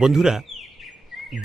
বন্ধুরা,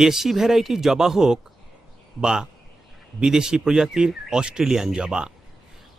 দেশি ভ্যারাইটির জবা হোক বা বিদেশি প্রজাতির অস্ট্রেলিয়ান জবা,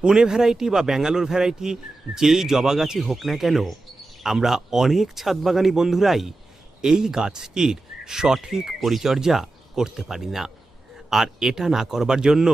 পুনে ভ্যারাইটি বা ব্যাঙ্গালোর ভ্যারাইটি যেই জবা গাছই হোক না কেন, আমরা অনেক ছাদবাগানি বন্ধুরাই এই গাছটির সঠিক পরিচর্যা করতে পারি না। আর এটা না করবার জন্য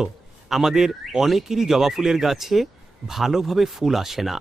আমাদের অনেকেরই জবা ফুলের গাছে ভালোভাবে ফুল আসে না।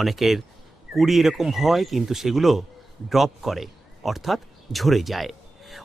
অনেকের কুড়ি এরকম হয় কিন্তু সেগুলো ড্রপ করে, অর্থাৎ ঝরে যায়।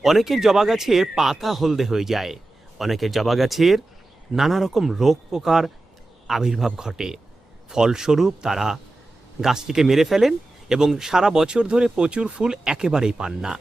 অনেকের জবা গাছের পাতা হলদে হয়ে যায়। অনেকের জবা গাছের নানা রকম রোগ পোকার আবির্ভাব ঘটে। ফলস্বরূপ তারা গাছটিকে মেরে ফেলেন এবং সারা বছর ধরে প্রচুর ফুল একেবারেই পান না।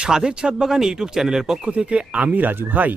স্বাদের ছাদ বাগান ইউটিউব চ্যানেলের পক্ষ থেকে আমি রাজু ভাই,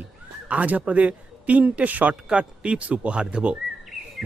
আজ আপনাদের তিনটে শর্টকাট টিপস উপহার দেব।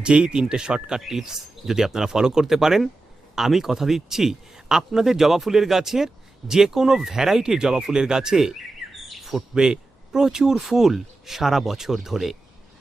যেই তিনটে শর্টকাট টিপস যদি আপনারা ফলো করতে পারেন, আমি কথা দিচ্ছি আপনাদের জবা ফুলের গাছের যে কোনো ভ্যারাইটির জবা ফুলের গাছে ফুটবে প্রচুর ফুল সারা বছর ধরে।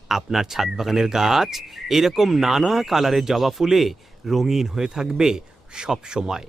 আপনার ছাদ বাগানের গাছ এরকম নানা কালারের জবা ফুলে রঙিন হয়ে থাকবে সব সময়।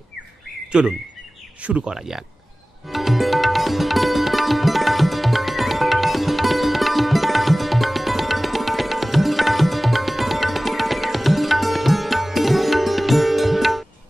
চলুন, শুরু করা যাক।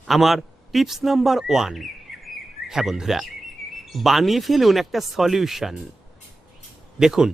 আমার টিপস নাম্বার ওয়ান হ্যাঁ বন্ধুরা, বানিয়ে ফেলুন একটা সলিউশন দেখুন,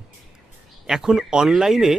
এখন অনলাইনে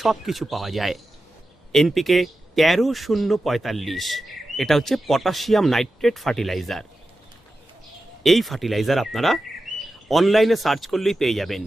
সব কিছু পাওয়া যায়। এনপিকে তেরো শূন্য পঁয়তাল্লিশ, এটা হচ্ছে পটাশিয়াম নাইট্রেট ফার্টিলাইজার এই ফার্টিলাইজার আপনারা অনলাইনে সার্চ করলেই পেয়ে যাবেন।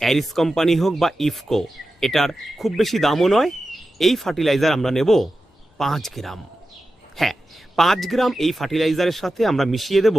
অ্যারিস কোম্পানি হোক বা ইফকো এটার খুব বেশি দামও নয়, এই ফার্টিলাইজার আমরা নেব পাঁচ গ্রাম। হ্যাঁ পাঁচ গ্রাম এই ফার্টিলাইজারের সাথে আমরা মিশিয়ে দেব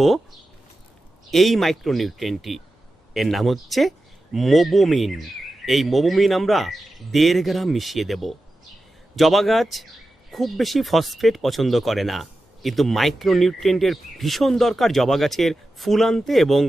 এই মাইক্রোনিউট্রিয়েন্টটি। এর নাম হচ্ছে মোবোমিন। এই মোবোমিন আমরা দেড় গ্রাম মিশিয়ে দেব। জবা গাছ খুব বেশি ফসফেট পছন্দ করে না, কিন্তু মাইক্রোনিউট্রিয়েন্টের ভীষণ দরকার জবা গাছের ফুল আনতে এবং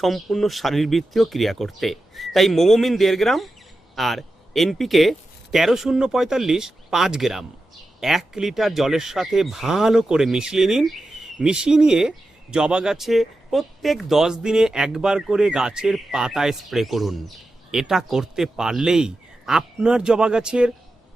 সম্পূর্ণ শারীরবৃত্তীয় ক্রিয়া করতে। তাই মোমোমিন দেড় গ্রাম আর এনপিকে তেরো শূন্য পঁয়তাল্লিশ পাঁচ গ্রাম। এক লিটার জলের সাথে ভালো করে মিশিয়ে নিন। মিশিয়ে নিয়ে জবা গাছে প্রত্যেক দশ দিনে একবার করে গাছের পাতায় স্প্রে করুন। এটা করতে পারলেই আপনার জবা গাছের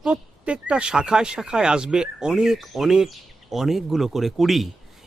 প্রত্যেকটা শাখায় শাখায় আসবে অনেক অনেক, অনেকগুলো করে কুড়ি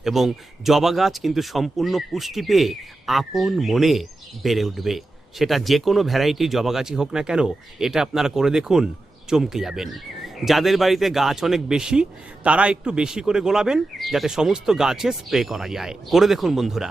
এবং জবা গাছ কিন্তু সম্পূর্ণ পুষ্টি পেয়ে আপন মনে বেড়ে উঠবে। সেটা যে কোনো ভ্যারাইটি জবা গাছই হোক না কেন, এটা আপনারা করে দেখুন। চমকে যাবেন। যাদের বাড়িতে গাছ অনেক বেশি, তারা একটু বেশি করে গোলাবেন যাতে সমস্ত গাছে স্প্রে করা যায়। করে দেখুন বন্ধুরা,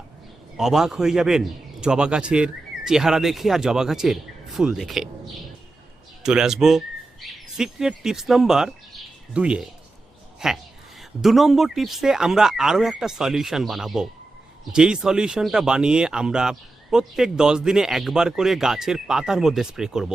অবাক হয়ে যাবেন জবা গাছের চেহারা দেখে আর জবা গাছের ফুল দেখে। চলে আসব সিক্রেট টিপস নাম্বার দুইয়ে। হ্যাঁ দু নম্বর টিপসে আমরা আরও একটা সলিউশন বানাবো। যেই সলিউশনটা বানিয়ে আমরা প্রত্যেক দশ দিনে একবার করে গাছের পাতার মধ্যে স্প্রে করব।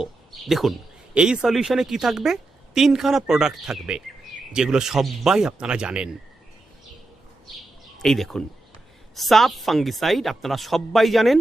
দেখুন এই সলিউশনে কি থাকবে? তিনখানা প্রোডাক্ট থাকবে, যেগুলো সবাই আপনারা জানেন। এই দেখুন, সাব ফাঙ্গিসাইড আপনারা সবাই জানেন।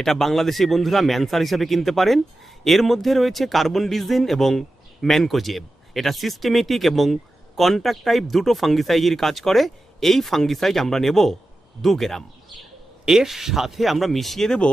এটা বাংলাদেশি বন্ধুরা ম্যানসার হিসেবে কিনতে পারেন। এর মধ্যে রয়েছে কার্বন ডিজিন এবং ম্যানকোজেব এটা সিস্টেমেটিক এবং কন্ট্যাক্ট টাইপ দুটো ফাঙ্গিসাইজের কাজ করে। এই ফাঙ্গিসাইজ আমরা নেব দু গ্রাম। এর সাথে আমরা মিশিয়ে দেব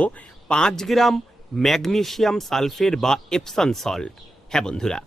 পাঁচ গ্রাম ম্যাগনেসিয়াম সালফেট বা এপসান সল্ট। হ্যাঁ বন্ধুরা,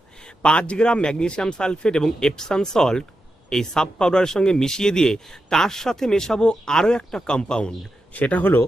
পাঁচ গ্রাম ম্যাগনেসিয়াম সালফেট এবং এপসান সল্ট এই সাব পাউডারের সঙ্গে মিশিয়ে দিয়ে তার সাথে মেশাবো আরও একটা কম্পাউন্ড, সেটা হলো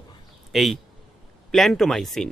এই প্ল্যান্টোমাইসিন।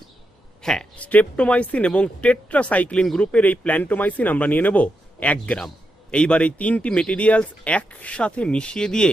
হ্যাঁ স্ট্রেপ্টোমাইসিন এবং টেট্রাসাইক্লিন গ্রুপের এই প্ল্যান্টোমাইসিন আমরা নিয়ে নেব এক গ্রাম। এইবার এই তিনটি মেটেরিয়ালস একসাথে মিশিয়ে দিয়ে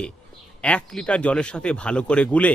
এক লিটার জলের সাথে ভালো করে গুলে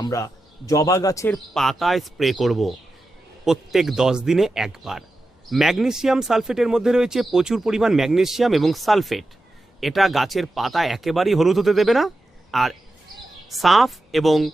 আমরা জবা গাছের পাতায় স্প্রে করব। প্রত্যেক দশ দিনে একবার। ম্যাগনেসিয়াম সালফেটের মধ্যে রয়েছে প্রচুর পরিমাণ ম্যাগনেসিয়াম এবং সালফেট। এটা গাছের পাতা একেবারেই হলুদ হতে দেবে না। আর সাফ এবং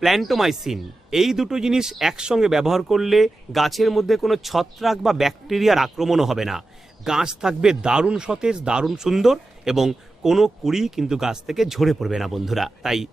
প্ল্যান্টোমাইসিন, এই দুটো জিনিস একসঙ্গে ব্যবহার করলে গাছের মধ্যে কোনো ছত্রাক বা ব্যাকটেরিয়ার আক্রমণও হবে না। গাছ থাকবে দারুণ সতেজ, দারুণ সুন্দর এবং কোনো কুড়ি কিন্তু গাছ থেকে ঝরে পড়বে না বন্ধুরা। তাই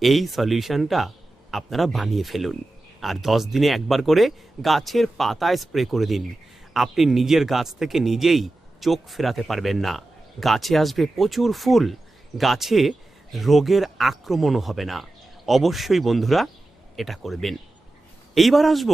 এই সলিউশনটা আপনারা বানিয়ে ফেলুন। আর দশ দিনে একবার করে গাছের পাতায় স্প্রে করে দিন। আপনি নিজের গাছ থেকে নিজেই চোখ ফেরাতে পারবেন না। গাছে আসবে প্রচুর ফুল। গাছে রোগের আক্রমণও হবে না। অবশ্যই বন্ধুরা এটা করবেন। এইবার আসব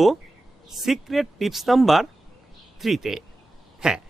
সিক্রেট টিপস নাম্বার থ্রিতে। হ্যাঁ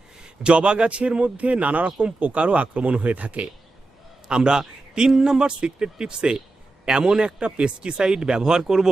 জবা গাছের মধ্যে নানা রকম পোকারও আক্রমণ হয়ে থাকে। আমরা তিন নম্বর সিক্রেট টিপসে এমন একটা পেস্টিসাইড ব্যবহার করব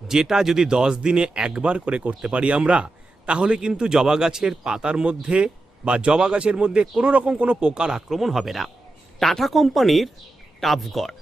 যেটা যদি দশ দিনে একবার করে করতে পারি আমরা, তাহলে কিন্তু জবা গাছের পাতার মধ্যে বা জবা গাছের মধ্যে কোনো রকম কোনো পোকার আক্রমণ হবে না। টাটা কোম্পানির টাফগড়।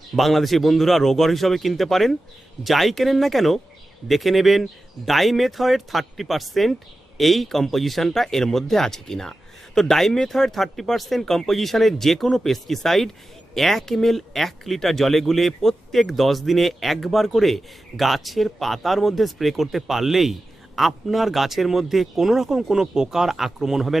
বাংলাদেশি বন্ধুরা রোগর হিসাবে কিনতে পারেন। যাই কেনেন না কেন, দেখে নেবেন ডাইমেথয়েড থার্টি পার্সেন্ট এই কম্পোজিশনটা এর মধ্যে আছে কিনা। তো ডাইমেথয়েড থার্টি পার্সেন্ট কম্পোজিশনের যে কোনো পেস্টিসাইড এক এম এক লিটার জলে গুলে প্রত্যেক দশ দিনে একবার করে গাছের পাতার মধ্যে স্প্রে করতে পারলেই আপনার গাছের মধ্যে কোনো রকম কোনো পোকার আক্রমণ হবে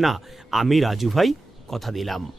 না। আমি রাজু ভাই, কথা দিলাম।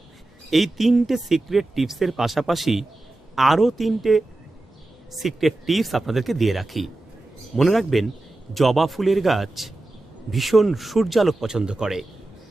এই তিনটে সিক্রেট টিপসের পাশাপাশি আরও তিনটে সিক্রেট টিপস আপনাদেরকে দিয়ে রাখি। মনে রাখবেন, জবা ফুলের গাছ ভীষণ সূর্যালোক পছন্দ করে।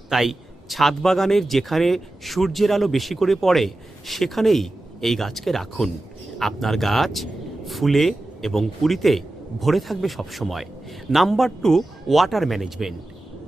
তাই ছাদ বাগানের যেখানে সূর্যের আলো বেশি করে পড়ে, সেখানেই এই গাছকে রাখুন। আপনার গাছ ফুলে এবং কুড়িতে ভরে থাকবে সবসময়। Number two, water management.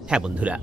হ্যাঁ বন্ধুরা,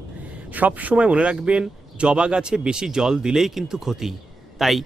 সবসময় মনে রাখবেন, জবা গাছে বেশি জল দিলেই কিন্তু ক্ষতি। তাই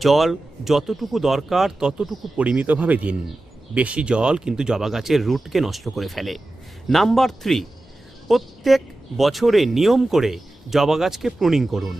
জল যতটুকু দরকার, ততটুকু পরিমিতভাবে দিন। বেশি জল কিন্তু জবা গাছের রুটকে নষ্ট করে ফেলে। নাম্বার থ্রি, প্রত্যেক বছরে নিয়ম করে জবা গাছকে প্রুনিং করুন।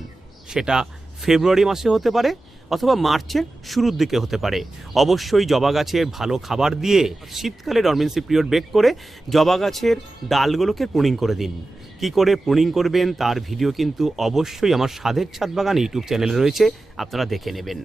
সেটা ফেব্রুয়ারি মাসে হতে পারে অথবা মার্চের শুরুর দিকে হতে পারে। অবশ্যই জবা গাছের ভালো খাবার দিয়ে শীতকালে ডরমেন্সি পিরিয়ড ব্রেক করে জবা গাছের ডালগুলোকে প্রুনিং করে দিন। কি করে প্রুনিং করবেন তার ভিডিও কিন্তু অবশ্যই আমার সাধের ছাদ বাগান ইউটিউব চ্যানেলে রয়েছে, আপনারা দেখে নেবেন।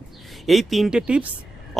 এই তিনটে টিপস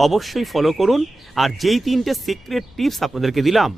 অবশ্যই ফলো করুন, আর যেই তিনটে সিক্রেট টিপস আপনাদেরকে দিলাম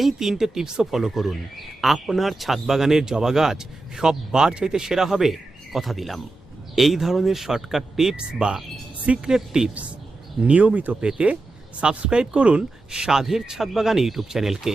এই তিনটে টিপসও ফলো করুন। আপনার ছাদ বাগানের জবা গাছ সববার চাইতে সেরা হবে, কথা দিলাম। এই ধরনের শর্টকাট টিপস বা সিক্রেট টিপস নিয়মিত পেতে সাবস্ক্রাইব করুন সাধের ছাদ বাগান ইউটিউব চ্যানেলকে।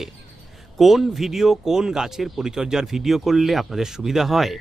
কোন ভিডিও, কোন গাছের পরিচর্যার ভিডিও করলে আপনাদের সুবিধা হয়,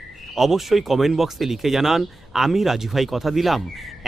অবশ্যই কমেন্ট বক্সে লিখে জানান, আমি রাজু ভাই কথা দিলাম।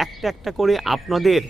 একটা একটা করে আপনাদের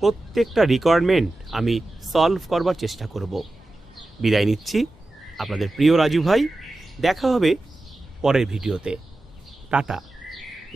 প্রত্যেকটা রিকোয়ারমেন্ট আমি সলভ করবার চেষ্টা করব। বিদায় নিচ্ছি। আপনাদের প্রিয় রাজু ভাই দেখা হবে পরের ভিডিওতে। টাটা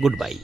গুড বাই।